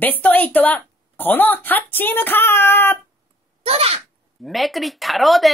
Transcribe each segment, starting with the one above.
ベスト8は、この8チームかどうだめくり太郎で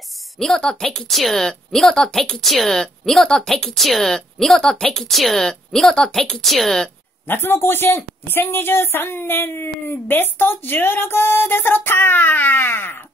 す。見事的中。見事的中。見事的中。見事的中。見事的中。夏の甲子園2023年ベスト16で揃った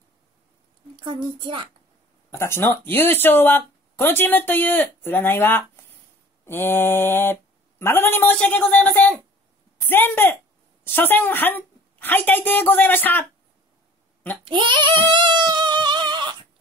こんにちは。私の優勝は、このチームという占いは、えー、誠に申し訳ございません。全部、初戦敗敗退でございましたな、ええ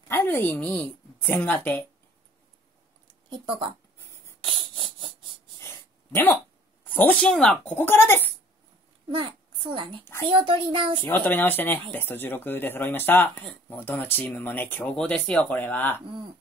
ある意味、全当て。ー、ヒッポコ。でも、甲子園はここからですまあ、そうだね。気を取り直して。気を取り直してね、はいベスト16で揃いました。いもうどのチームもね、強豪ですよ、これは。うん。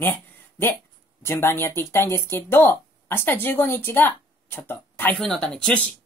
ね。で、順番にやっていきたいんですけど、明日15日が、ちょっと台風のため中止。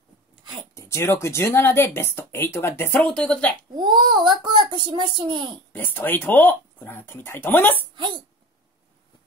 はい。で、16、17でベスト8が出揃うということで、おー、ワクワクしますね。ベスト8を占ってみたいと思いますはい。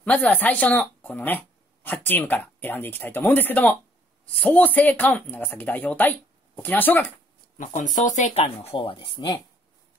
まずは最初の、このね、8チームから選んでいきたいと思うんですけども、創生館長崎代表対沖縄尚学。まあ、この創生館の方はですね、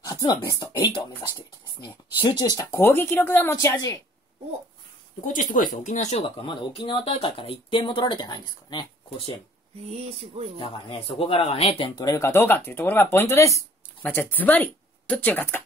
初のベスト8を目指しているとですね、集中した攻撃力が持ち味。お、こっちすごいですよ。沖縄尚学はまだ沖縄大会から1点も取られてないんですからね、甲子園。えー、すごいねだ。からね、そこからがね、点取れるかどうかっていうところがポイントです。まあ、じゃあズバリ、どっちが勝つか。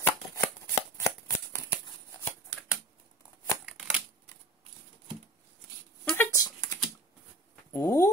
あっちお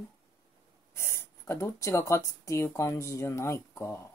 ーなんかどっちが勝つっていう感じじゃないか。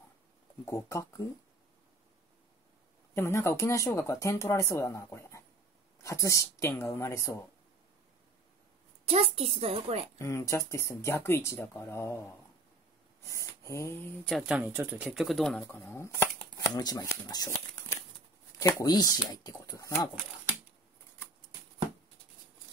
互角？でもなんか沖縄尚学は点取られそうだな、これ。初失点が生まれそう。ジャスティスだよ、これ。うん、ジャスティスの逆位置だから。へえ、じゃあ、じゃあね、ちょっと結局どうなるかなもう一枚いきましょう。結構いい試合ってことだな、これは。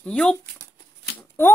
よっおー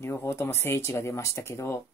両方とも正位置が出ましたけど、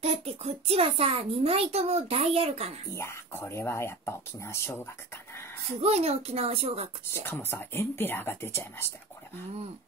だってこっちはさ、2枚とも大あるかな。いやー、これはやっぱ沖縄尚学かな。すごいね、沖縄小学って。しかもさ、エンペラーが出ちゃいましたよ、これは。うん。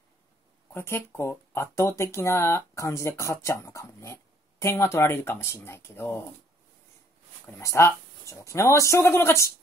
これ結構圧倒的な感じで勝っちゃうのかもね。点は取られるかもしんないけど。わかりました。じゃあ沖縄尚学の勝ち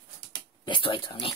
ベスト8だね。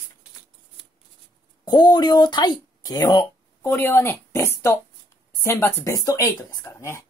広陵対慶応。広陵はね、ベスト、選抜ベスト8ですからね。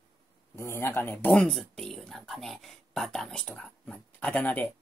でね、なんかね、ボンズっていうなんかね、バッターの人が、まあ、あだ名で、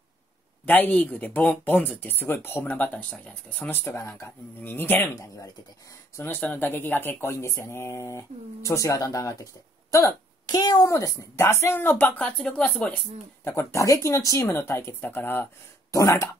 大リーグでボンボンズってすごいホームランバッターの人がいたんですけど、その人がなんか、に似てるみたいに言われてて、その人の打撃が結構いいんですよね。調子がだんだん上がってきて。ただ、慶応もですね、打線の爆発力はすごいです。だからこれ打撃のチームの対決だから、どうなるか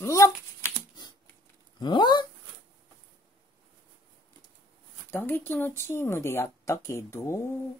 よっん打撃のチームでやったけど、う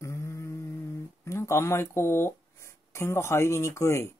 ーん、なんかあんまりこう、点が入りにくい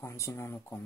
感じなのかな。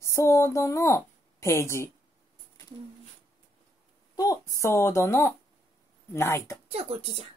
ソードのページとソードのナイト。じゃあこっちじゃん。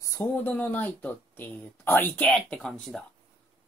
ソードのナイトっていう、あ、いけって感じだ。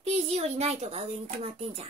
ページよりナイトが上に決まってんじゃん。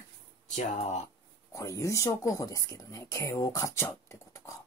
じゃあ、これ優勝候補ですけどね、慶応勝っちゃうってことか。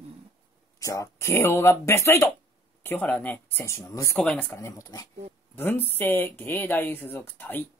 うんじゃあ、慶応がベスト 8! 清原はね、選手の息子がいますからね、元ね。文星芸大附属対、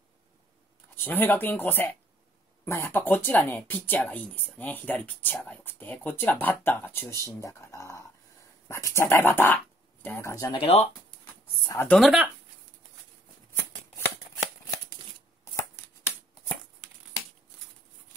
八戸学院高生。まあやっぱこっちがね、ピッチャーがいいんですよね。左ピッチャーが良くて、こっちがバッターが中心だから、まあピッチャー対バッターみたいな感じなんだけど、さあどうなるか？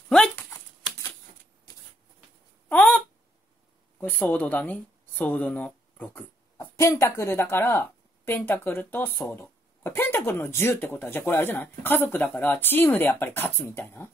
はいあこれソードだね。ソードの6。ペンタクルだから、ペンタクルとソード。これペンタクルの10ってことは、じゃあこれあれじゃない？家族だから、チームでやっぱり勝つみたいな？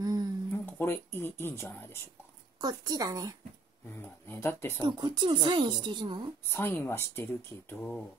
うん。なんかこれいい、いいんじゃないでしょうか。こっちだね。うんだね。だってさ、でもこっちもサインこしてるの？サインはしてるけど、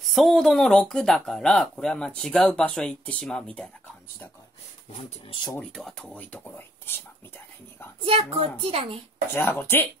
ソードの6だから、これはまあ違う場所へ行ってしまうみたいな感じだから、なんていうの、勝利とは遠いところへ行ってしまうみたいな意味があるじゃあこっちだね。じゃあこっち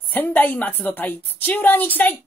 仙台松戸対土浦日大こ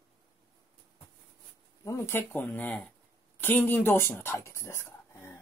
れも結構ね、近隣同士の対決ですからね。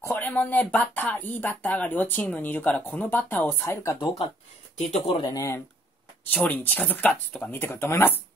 これもね、バッター、いいバッターが両チームにいるから、このバッターを抑えるかどうかっていうところでね、勝利に近づくかっていうところが見てくると思います。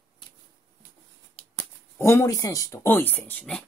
大森選手と大井選手ね。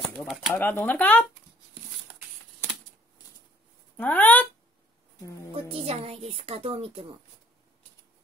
さあ、両バッターがどうなるか？あーこっちじゃないですか、どう見ても。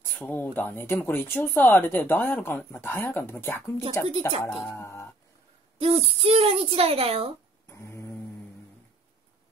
そうだね。でもこれ一応さ、あれだよ、ダイアルカン、まあ、ダイアルカンでも逆に出ちゃったから。でも土浦日大だよ。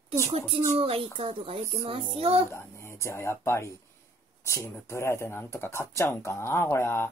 でもこっちの方がいいカードが出てますそうよ。だね。じゃあやっぱり、チームプレーでなんとか勝っちゃうんかな、これは。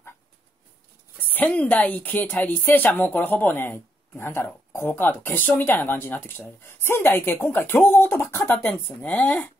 仙台育英対履正社、もうこれほぼね、なんだろう、好カード、決勝みたいな感じになってきちゃう。仙台育英今回強豪とばっか当たってんですよね。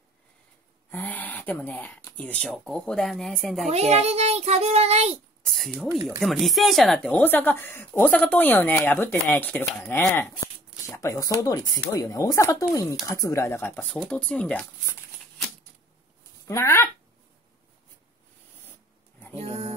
でもね、優勝候補だよね、仙台育英。越えられない壁はない。強いよ。でも履正社だって大阪、大阪桐蔭をね、破ってね、来てるからね。やっぱ予想通り強いよね。大阪桐蔭に勝つぐらいだからやっぱ相当強いんだよ。なあ何でも履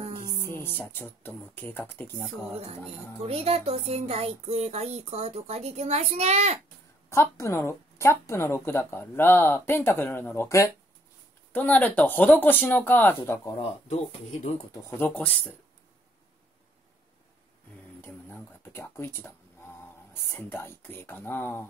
正社ちょっと無計画的なカードだな。ね。これだと仙台育英がいいカードが出てますね。カップのろ、キャップの6だから、ペンタクルの6。となると、施しのカードだから、どう、え、どういうこと？施すうん、でもなんかやっぱ逆位置だもんな。仙台育英かな。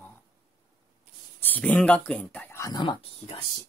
智弁学園対花巻東。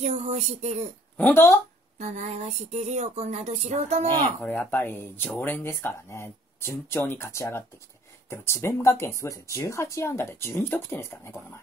両方知ってる。本当？名前は知ってるよ、こんなど素人も。ねこれやっぱり常連ですからね。順調に勝ち上がってきて。でも智弁学園すごいですよ。18安打で12得点ですからね、この前。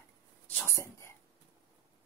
初戦で。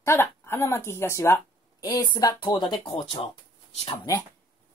ただ、花巻東はエースが投打で好調。しかもね、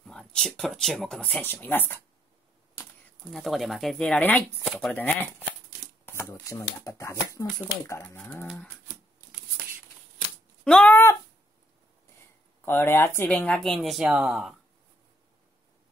まあ、プロ注目の選手もいますから。こんなとこで負けてられないってところでね。どっちもやっぱ打撃もすごいからな。のーこれは智弁学園でしょ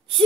す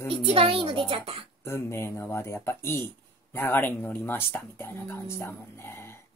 ごいう。一番いいの出ちゃった。運命の輪でやっぱいい流れに乗りましたみたいな感じだもんね。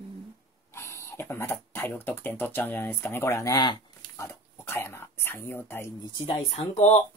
やっぱまた大量得点取っちゃうんじゃないですかね、これはね。あと、岡山山陽対日大三高。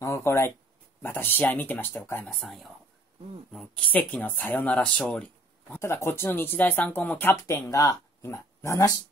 もうこれ、私試合見てましたよ、岡山山陽。もう奇跡のサヨナラ勝利。ただこっちの日大三高もキャプテンが今7し、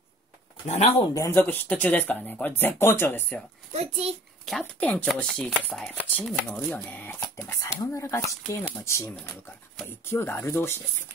7本連続ヒット中ですからね。これ絶好調ですよ。どっちキャプテン調子いいとさ、やっぱチーム乗るよね。でもサヨナラ勝ちっていうのもチーム乗るから、これ勢いがある同士ですよ。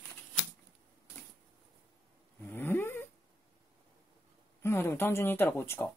ん？まあでも単純に言ったらこっちか。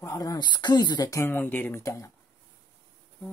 これあれだね、スクイズで点を入れるみたいな。うー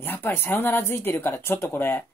んやっぱりサヨナラついてるからちょっとこれ、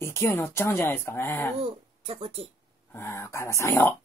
勢い乗っちゃうんじゃないですかね。おうじゃあこっち。ああ、岡山さんよ。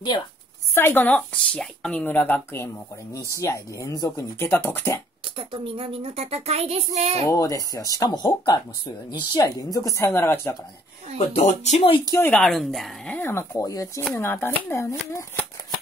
では、最後の試合。神村学園もこれ2試合連続に桁得点。北と南の戦いですね。そうですよ。しかもホッカーもそうよ。2試合連続サヨナラ勝ちだからね。これどっちも勢いがあるんだよね。まあこういうチームが当たるんだよね。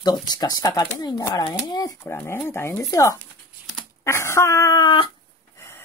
どっちかしか勝てないんだからね。これはね、大変ですよ。あは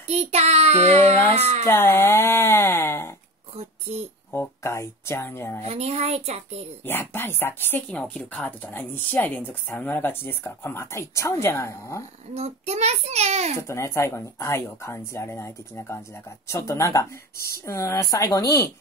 出たーー出ましたね。こっち、ホッカーいっちゃうんじゃない？羽生えちゃってる。やっぱりさ、奇跡の起きるカードじゃない ?2 試合連続サヨナラ勝ちですから、これまたいっちゃうんじゃないの？乗ってますね。ちょっとね、最後に愛を感じられない的な感じだから、ちょっとなんか、しうーん、最後に、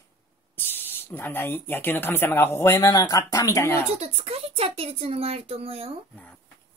しなんだ、野球の神様が微笑まなかったみたいなもう。ちょっと疲れちゃってるっつうのもあると思うよ。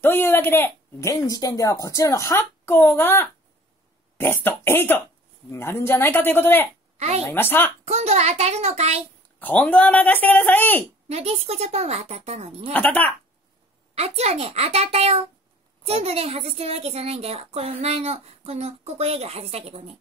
というわけで、現時点ではこちらの8校が、ベスト8になるんじゃないかということで、はいました。今度は当たるのかい？今度は任せてくださいなでしこジャパンは当たったのにね。当たったあっちはね、当たったよ。全部ね、外してるわけじゃないんだよ。この前の、この、ここ営業外したけどね。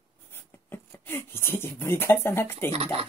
いちいちぶり返さなくていいんだ。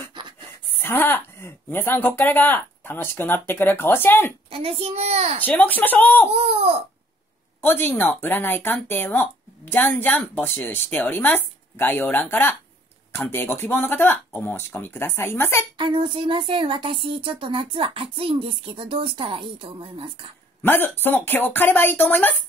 さあ、皆さんこっからが楽しくなってくる甲子園楽しむ。注目しましょう。個人の占い鑑定をじゃんじゃん募集しております。概要欄から鑑定ご希望の方はお申し込みくださいませ。あの、すいません。私、ちょっと夏は暑いんですけど、どうしたらいいと思いますか？まず、その毛を刈ればいいと思います。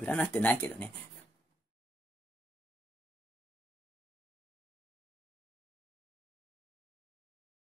へー 占ってないけどね。